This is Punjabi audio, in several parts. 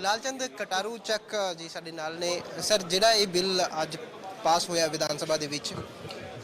ਲਾਲਚੰਦ ਕਟਾਰੂ ਚੱਕ ਜੀ ਸਾਡੇ ਨਾਲ ਨੇ। ਸਰ, ਜਿਹੜਾ ਇਹ ਬਿੱਲ ਅੱਜ ਪਾਸ ਹੋਇਆ ਵਿਧਾਨ ਸਭਾ ਦੇ ਵਿੱਚ,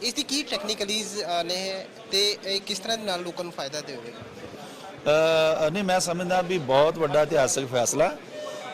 ਇਸ ਦੀ ਕੀ ਟੈਕਨੀਕਲੀਜ਼ ਨੇ ਤੇ ਇਹ ਕਿਸ ਤਰ੍ਹਾਂ ਦੇ ਨਾਲ ਲੋਕਾਂ ਨੂੰ ਫਾਇਦਾ ਦੇਵੇਗਾ ਨਹੀਂ, ਮੈਂ ਸਮਝਦਾ ਵੀ ਬਹੁਤ ਵੱਡਾ ਇਤਿਹਾਸਕ ਫੈਸਲਾ।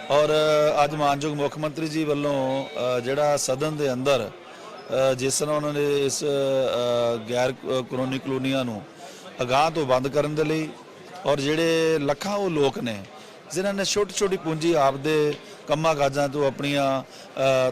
ਔਰ ਅੱਜ ਮਾਨਯੋਗ ਮੁੱਖ ਮੰਤਰੀ ਜੀ ਵੱਲੋਂ ਜਿਹੜਾ ਸਦਨ ਦੇ ਅੰਦਰ ਜਿਸ ਤਰ੍ਹਾਂ ਉਹਨਾਂ ਨੇ ਇਸ ਗੈਰ ਕ- ਕਾਨੂੰਨੀ ਕਲੋਨੀਆਂ ਨੂੰ ਅਗਾਹ ਤੋਂ ਬੰਦ ਕਰਨ ਦੇ ਲਈ, ਔਰ ਜਿਹੜੇ ਲੱਖਾਂ ਉਹ ਲੋਕ ਨੇ ਜਿਨ੍ਹਾਂ ਨੇ ਛੋਟੀ ਛੋਟੀ ਪੂੰਜੀ ਆਪਦੇ ਕੰਮਾਂ ਕਾਜਾਂ ਤੋਂ ਆਪਣੀਆਂ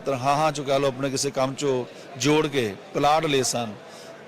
ਤਨਖਾਹਾਂ ਚੋਂ ਕਹ ਲਓ ਆਪਣੇ ਕਿਸੇ ਕੰਮ ਚੋਂ ਜੋੜ ਕੇ ਪਲਾਟ ਲਏ ਸਨ।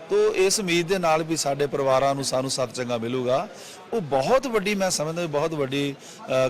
ਤੋ ਇਸ ਉਮੀਦ ਦੇ ਨਾਲ ਵੀ ਸਾਡੇ ਪਰਿਵਾਰਾਂ ਨੂੰ ਸਾਨੂੰ ਸੱਤ ਚੰਗਾ ਮਿਲੂਗਾ। ਉਹ ਬਹੁਤ ਵੱਡੀ ਮੈਂ ਸਮਝਦਾ ਵੀ ਬਹੁਤ ਵੱਡੀ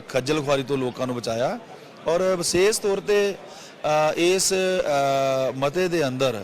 ਖੱਜਲ ਖੁਆਰੀ ਤੋਂ ਲੋਕਾਂ ਨੂੰ ਬਚਾਇਆ। ਔਰ ਵਿਸ਼ੇਸ਼ ਤੌਰ ਤੇ ਇਸ ਮਤੇ ਦੇ ਅੰਦਰ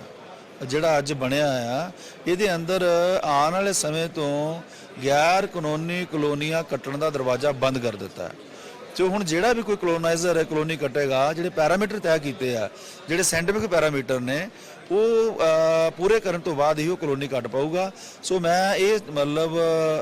ਜਿਹੜਾ ਅੱਜ ਬਣਿਆ ਆ, ਇਹਦੇ ਅੰਦਰ ਆਉਣ ਵਾਲੇ ਸਮੇਂ ਤੋਂ ਗੈਰ ਕਾਨੂੰਨੀ ਕਲੋਨੀਆਂ ਕੱਟਣ ਦਾ ਦਰਵਾਜ਼ਾ ਬੰਦ ਕਰ ਦਿੱਤਾ ਹੈ। ਤੇ ਹੁਣ ਜਿਹੜਾ ਵੀ ਕੋਈ ਕਲੋਨਾਈਜ਼ਰ ਹੈ, ਕਲੋਨੀ ਕੱਟੇਗਾ, ਜਿਹੜੇ ਪੈਰਾਮੀਟਰ ਤੈਅ ਕੀਤੇ ਆ, ਜਿਹੜੇ ਸਾਇੰਟਿਫਿਕ ਪੈਰਾਮੀਟਰ ਨੇ, ਉਹ ਪੂਰੇ ਕਰਨ ਤੋਂ ਬਾਅਦ ਹੀ ਉਹ ਕਲੋਨੀ ਕੱਟ ਪਾਊਗਾ। ਸੋ ਮੈਂ ਇਹ ਮਤਲਬ,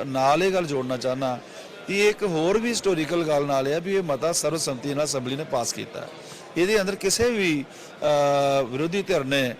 ਨਾਲ ਇਹ ਗੱਲ ਜੋੜਨਾ ਚਾਹਨਾ ਕਿ ਇੱਕ ਹੋਰ ਵੀ ਹਿਸਟੋਰੀਕਲ ਗੱਲ ਨਾਲ ਹੈ ਵੀ ਇਹ ਮਤਾ ਸਰਵਸੰਮਤੀ ਨਾਲ ਅਸੈਂਬਲੀ ਨੇ ਪਾਸ ਕੀਤਾ ਇਹਦੇ ਅੰਦਰ ਕਿਸੇ ਵੀ ਵਿਰੋਧੀ ਧਿਰ ਨੇ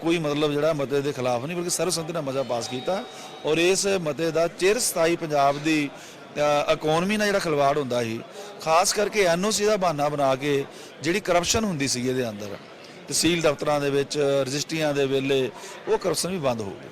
ਕੋਈ ਮਤਲਬ ਜਿਹੜਾ ਮਤੇ ਦੇ ਖਿਲਾਫ ਨਹੀਂ, ਬਲਕਿ ਸਰਵਸੰਮਤੀ ਨਾਲ ਮਤਾ ਪਾਸ ਕੀਤਾ। ਔਰ ਇਸ ਮਤੇ ਦਾ ਚਿਰ ਸਥਾਈ ਪੰਜਾਬ ਦੀ ਇਕਨੋਮੀ ਨਾਲ ਜਿਹੜਾ ਖਿਲਵਾੜ ਹੁੰਦਾ ਸੀ, ਖਾਸ ਕਰਕੇ ਐਨਓਸੀ ਦਾ ਬਹਾਨਾ ਬਣਾ ਕੇ ਜਿਹੜੀ ਕਰਪਸ਼ਨ ਹੁੰਦੀ ਸੀ ਇਹਦੇ ਅੰਦਰ, ਤਹਿਸੀਲ ਦਫ਼ਤਰਾਂ ਦੇ ਵਿੱਚ, ਰਜਿਸਟਰੀਆਂ ਦੇ ਵੇਲੇ, ਉਹ ਕਰਪਸ਼ਨ ਵੀ ਬੰਦ ਹੋ ਗਈ।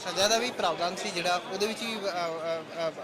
ਸਜ਼ਾ ਦਾ ਵੀ ਪ੍ਰਾਵਧਾਨ ਸੀ ਜਿਹੜਾ ਉਹਦੇ ਵਿੱਚ ਵੀ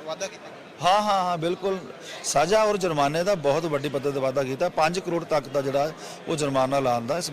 ਵਾਅਦਾ ਕੀਤਾ। ਹਾਂ ਹਾਂ ਹਾਂ ਬਿਲਕੁਲ। ਸਜ਼ਾ ਔਰ ਜੁਰਮਾਨੇ ਦਾ ਬਹੁਤ ਵੱਡੀ ਪੱਧਰ ਤੇ ਵਾਅਦਾ ਕੀਤਾ। 5 ਕਰੋੜ ਤੱਕ ਦਾ ਜਿਹੜਾ ਉਹ ਜੁਰਮਾਨਾ ਲਾਉਣ ਦਾ ਇਸ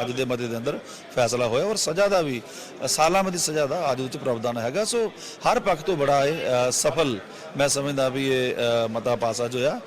ਅੱਜ ਦੇ ਮਤੇ ਦੇ ਅੰਦਰ ਫੈਸਲਾ ਹੋਇਆ ਔਰ ਸਜ਼ਾ ਦਾ ਵੀ ਸਾਲਾਂ ਮਦੀ ਸਜ਼ਾ ਦਾ ਅੱਜ ਵਿੱਚ ਪ੍ਰਾਵਧਾਨ ਹੈਗਾ। ਸੋ ਹਰ ਪੱਖ ਤੋਂ ਬੜਾ ਇਹ ਸਫਲ ਮੈਂ ਸਮਝਦਾ ਵੀ ਇਹ ਮਤਾ ਪਾਸ ਅੱਜ ਹੋਇਆ।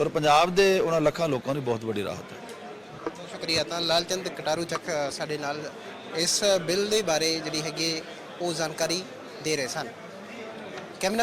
ਔਰ ਪੰਜਾਬ ਦੇ ਉਹਨਾਂ ਲੱਖਾਂ ਲੋਕਾਂ ਨੂੰ ਬਹੁਤ ਵੱਡੀ ਰਾਹਤ ਹੈ। ਸ਼ੁਕਰੀਆ ਤਾਂ। ਲਾਲਚੰਦ ਕਟਾਰੂ ਚੱਕ ਸਾਡੇ ਨਾਲ ਇਸ ਬਿੱਲ ਦੇ ਬਾਰੇ ਜਿਹੜੀ ਹੈਗੀ ਉਹ ਜਾਣਕਾਰੀ ਦੇ ਰਹੇ ਸਨ। ਕੈਮਰਾ